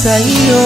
sa iyo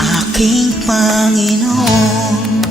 Aking Panginoong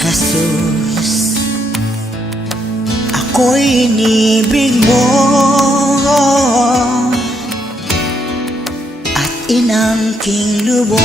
Jesus Ako'y inibig mo. At inangking lubos.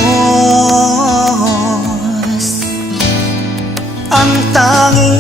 Ang tanging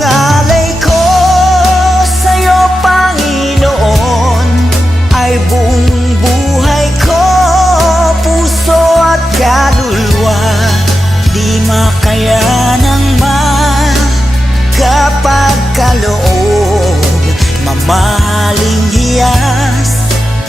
kapag kaloob. Mamahaling hiyas,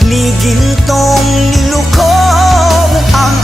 ni gintong nilukob Ang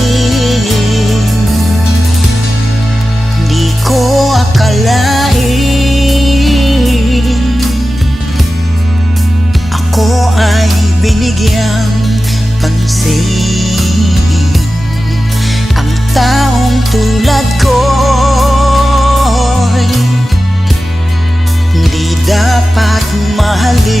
dapat mahalin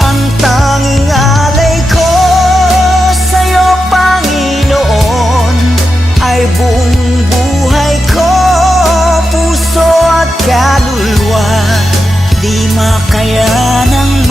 Ang tanging alay ko sa'yo, Panginoon Ay buong buhay ko, puso at kaluluwa. Di makaya ng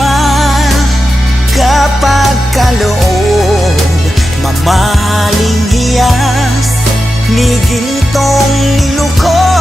kapag kaloob Mamahaling hiyas, ni gintong aking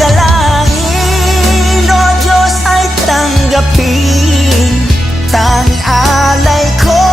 dalangin, O Diyos ay tanggapin. Tang alay ko,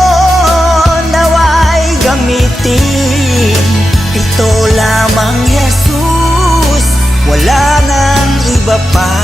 naway gamitin. Ito lamang Jesus, wala nang iba pa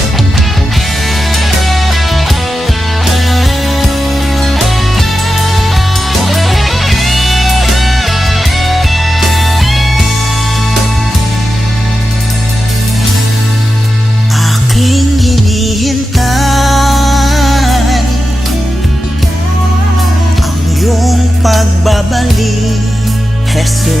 Jesus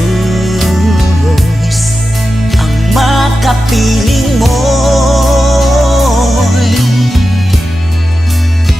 Ang makapiling mo'y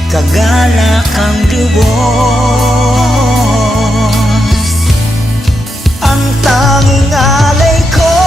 Kagalak ang lubos Ang tanging alay ko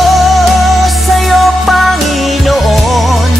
sa'yo, Panginoon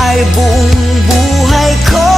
Ay buong buhay ko,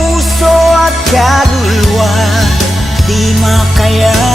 puso at kaluluwa. Di makaya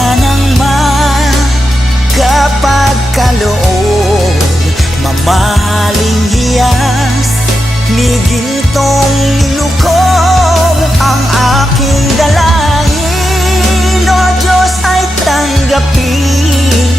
Mamahaling hiyas, ni gintong nilukob Ang aking dalangin, O Diyos ay tanggapin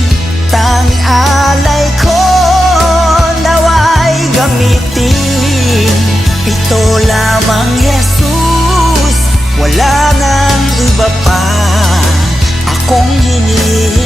Tang alay ko, naway gamitin. Ito lamang Jesus, wala nang iba pa. Akong hinihiling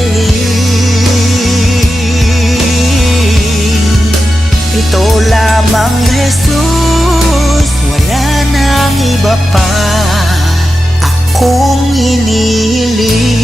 Jesus, wala nang iba pa. Akong inihiling